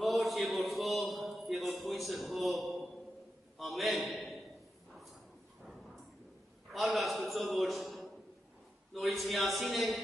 Որդոր եւ Որդվո եւ Որդույսը քո ամեն Աստծո որ նորից միասին ենք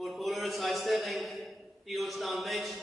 որ բոլորս այստեղ ենք Տիրոջ տան մեջ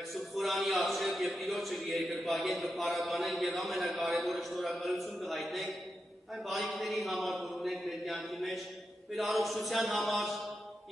այս Սուրբխորանի արժեք եւ Տիրոջը երկրպագեն կփառաբանենք եւ ամենակարևորը շնորհակալություն կհայտնենք այն բարիքների համար որ ունենք մեր կյանքի մեջ մեր առողջության համար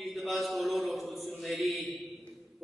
իր տված բոլոր օգնությունների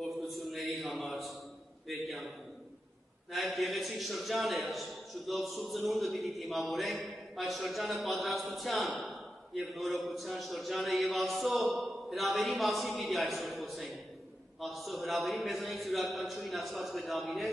օգնությունների համար մեր կյանքում։ Նաև գեղեցիկ շրջան է, շուտով սուրբ ծնունդը պիտի դիմավորենք, այս շրջանը պատրաստության եւ նորոգության շրջան է եւ Աստծո հրավերի մասին պիտի այսօր խոսենք։ Աստծո հրավերի մեզանից յուրաքանչյուրին ասված կդավիրե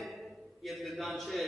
եւ կգանչե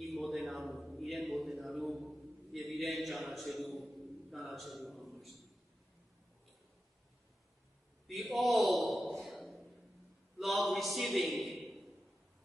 իր մոտենալու, իրեն մոտենալու եւ իրեն ճանաչելու, ճանաչելու համար։ We all love receiving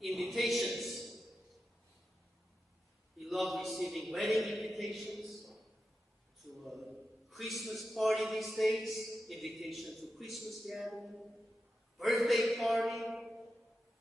invitations. We love receiving wedding invitations to a Christmas party these days, invitation to Christmas gathering, birthday party,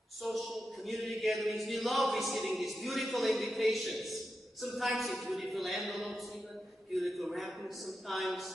social community gatherings. We love receiving these beautiful invitations. Sometimes it's beautiful envelopes, even beautiful wrapping. Sometimes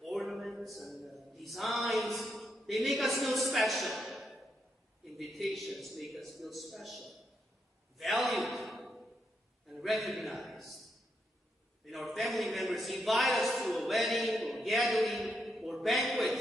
ornaments and uh, designs. They make us feel special. Invitations special, valued, and recognized. When our family members invite us to a wedding or gathering or banquet,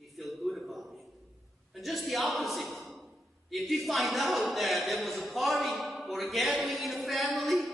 we feel good about it. And just the opposite. If we find out that there was a party or a gathering in a family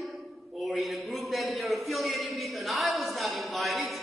or in a group that we are affiliated with and I was not invited,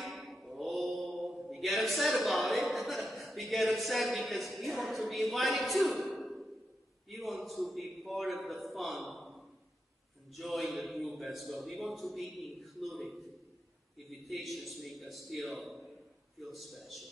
oh, we get upset about it. we get upset because we want to be invited too. We want to be part of the fun and join the group as well. We want to be included. Invitations make us feel, feel special.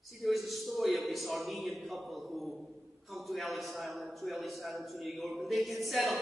See, there is a story of this Armenian couple who come to Ellis Island, to Ellis Island, to New York, and they get settled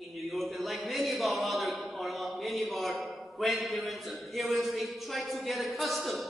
in New York. And like many of our other, our, uh, many of our grandparents and parents, they try to get accustomed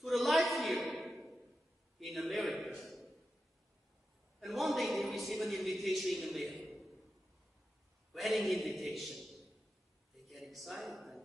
to the life here in America. And one day they receive an Wedding invitation. They get excited and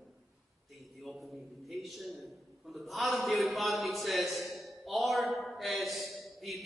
they, they open the invitation and on the bottom there at bottom it says RSVP.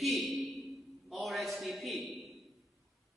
RSVP.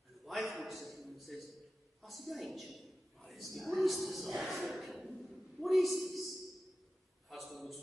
And the wife looks at him and says, How's it going, Jim? What is this RSVP? What is this? Husband looks,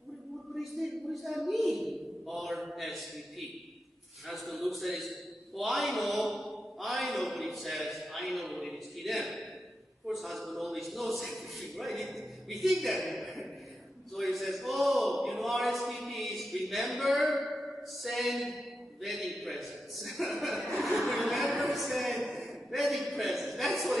what, what, what, is that, what does that mean? RSVP. Husband looks at his, well, I know, I know what it says, I know what it is to them. Of course, husband always knows everything, right? We think that. so he says, oh, you know RSVP is remember, send wedding presents. remember, send wedding presents. That's what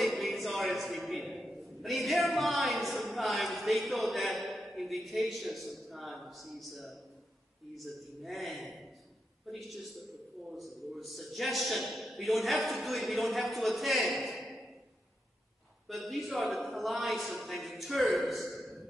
it means, RSVP. And in their minds, sometimes they thought that invitation sometimes is a, is a demand. But it's just a proposal or a suggestion. We don't have to do it, we don't have to attend. But these are the lies sometimes terms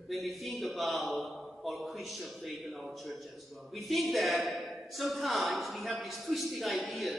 when we think about our Christian faith and our church as well. We think that sometimes we have this twisted idea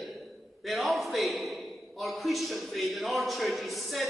that our faith, our Christian faith and our church is set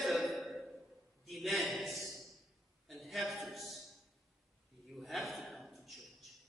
demands and have tos. You have to come to church.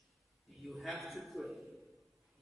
You have to pray.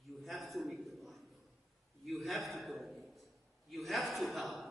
You have to read the Bible. You have to donate. You have to help.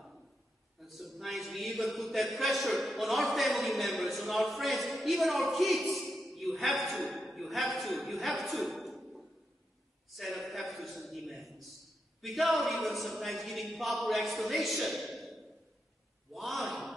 And sometimes we even put that pressure on our family members, on our friends, even our kids. You have to, you have to, you have to. Set of have tos and demands. Without even sometimes giving proper explanation. Why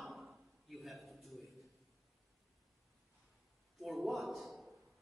you have to do it? For what?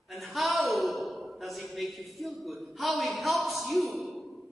And how does it make you feel good? How it helps you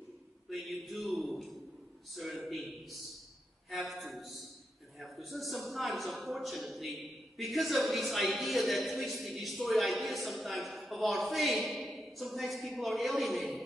when you do certain things, have tos and have tos. And sometimes, unfortunately, because of this idea that twisted, distorted idea sometimes of our faith, sometimes people are alienated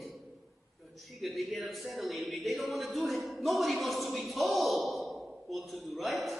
triggered, they get upset a little bit. They don't want to do it. Nobody wants to be told what to do, right?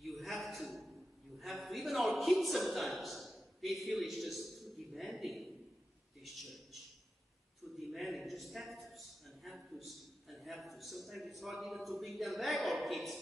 You have to. You have to. Even our kids sometimes, they feel it's just too demanding, this church. Too demanding. Just have to, and have to, and have to. Sometimes it's hard even to bring them back, our kids.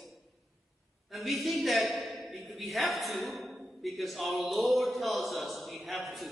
And we think that we have to because our Lord tells us we have to.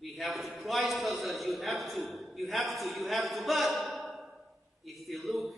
We have to. Christ tells us you have to you have to, you have to. But if we look,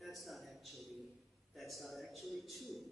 that's not actually, that's not actually true.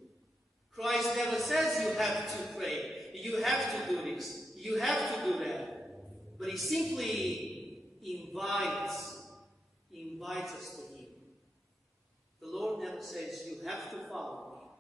Christ never says you have to pray, you have to do this, you have to do that. But he simply invites, invites us to him. The Lord never says you have to follow me.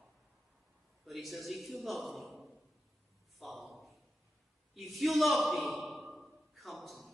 But he says if you love me, follow me. If you love me, come to me.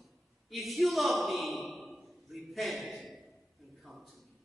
If you love me, repent and come to me.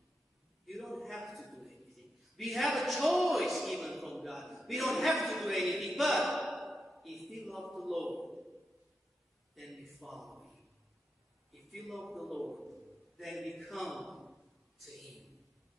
You don't have to do anything. We have a choice even from God. We don't have to do anything, but if we love the Lord, then we follow him. If we love the Lord, then we come to him.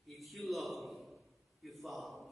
If you love me, you follow me.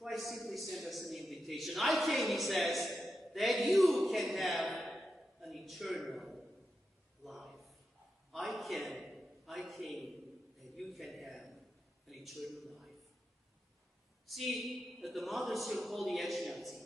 Christ simply sent us an invitation. I came, he says, that you can have an eternal life. I can, I came that you can have an eternal life. See, at the Monastery of the Etchmiadzin,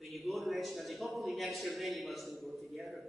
when you go to Etchmiadzin, hopefully next year many of us will go together.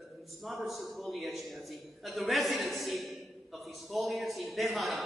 At the Monastery of Holy Etchmiadzin, at the residency of His Holiness in Behara,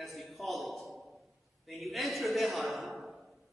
as we call it. When you enter Behara,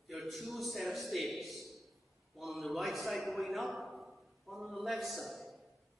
there are two set of stairs. One on the right side going up, one on the left side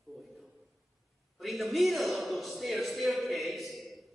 going up. But in the middle of those stairs, staircase,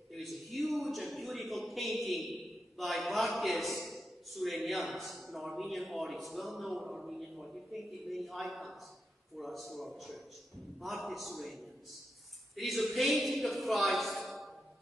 there is a huge and beautiful painting by Marques Surenyans, an Armenian artist, well-known Armenian artist. He painted many icons for us, for our church. Marques Surenyans. It is a painting of Christ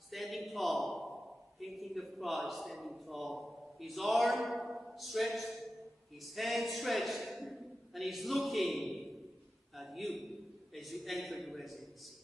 standing tall, painting of Christ standing tall. His arm stretched, his hand stretched, and he's looking at you as you enter the residency.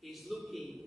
He's looking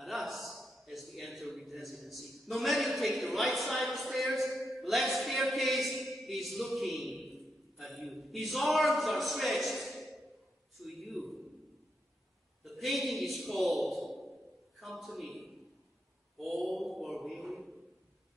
at us as we enter the residency. No matter you take the right side of the stairs, left staircase, he's looking at you. His arms are stretched to you. The painting is called Come to Me, all who are weary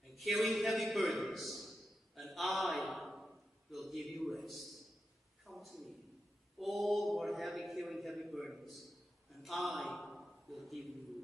and carrying heavy burdens, and I will give you rest. Come to me, all who are heavy, carrying heavy burdens, and I will give you,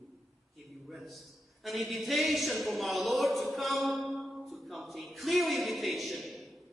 give you rest. An invitation from our Lord to come, me. Clear invitation,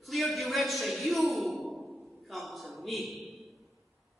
clear direction. You come to me.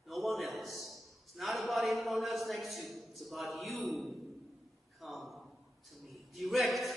No one else. It's not about anyone else next to you. It's about you. Come to me. Direct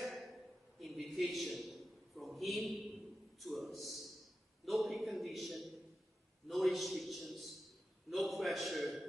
invitation from Him to us. No precondition, no restrictions, no pressure,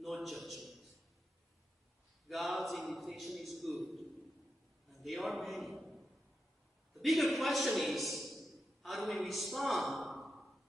no judgment. God's invitation is good, and there are many. The bigger question is, how do we respond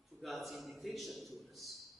to God's invitation to us?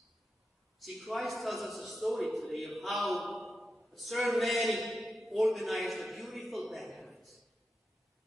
See, Christ tells us a story today of certain man organized a beautiful banquet.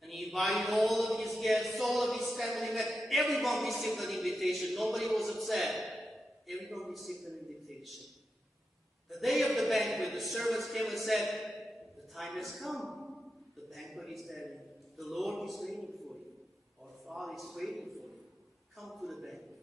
And he invited all of his guests, all of his family members. Everyone received an invitation. Nobody was upset. Everyone received an invitation. The day of the banquet, the servants came and said, The time has come. The banquet is ready. The Lord is waiting for you. Our Father is waiting for you. Come to the banquet.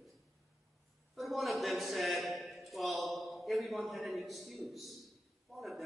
But one of them said, Well, everyone had an excuse.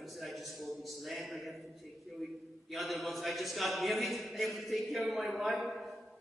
One said, I just bought this land, I have to take care of it. The other one I just got married, I have to take care of my wife.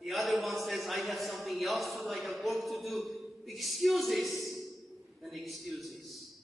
The other one says, I have something else to do, I have work to do. Excuses and excuses.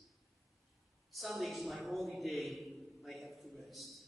Sunday is my only day I have to rest.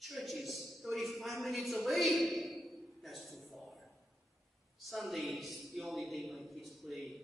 Church is 35 minutes away. That's too far. Sunday is the only day my kids play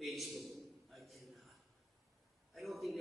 baseball.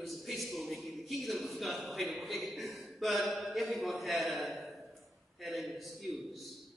There's a peaceful in the kingdom of God, by the. But everyone had a had an excuse.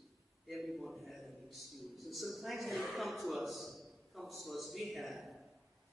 Everyone had an excuse. And sometimes when it comes to us, comes to us, we have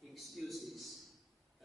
excuses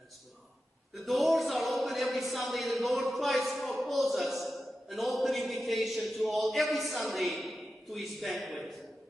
as well. The doors are open every Sunday. The Lord Christ calls us an open invitation to all every Sunday to his banquet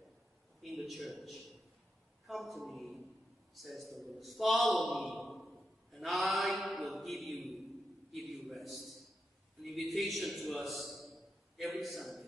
in the church. Come to me, says the Lord. Follow me, and I will give you, give you rest. An invitation to us every Sunday.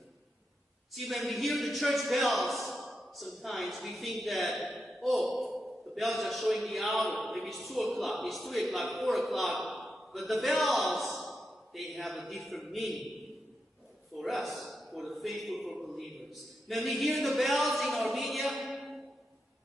See, when we hear the church bells, sometimes we think that, oh, the bells are showing the hour. Maybe it's 2 o'clock, it's 3 o'clock, 4 o'clock. But the bells, they have a different meaning for us, for the faithful, for believers. When we hear the bells in Armenia,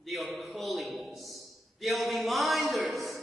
they are calling us. They are reminders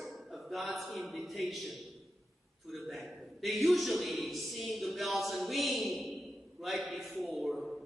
God's invitation to the banquet. They usually sing the bells and ring right before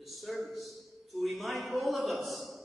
the service to remind all of us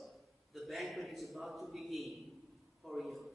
the banquet is about to begin. Hurry up.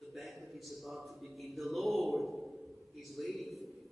The banquet is about to begin. The Lord is waiting for you.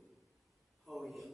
Hurry up.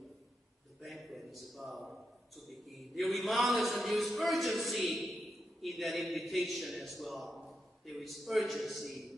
The banquet is about to begin. They remind us that there is urgency in that invitation as well. There is urgency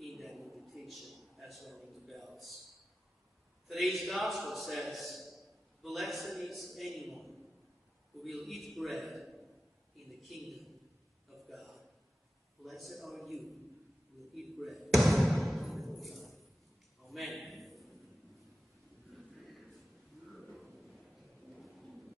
in that as well in the bells. Today's gospel says, Blessed is anyone who will eat bread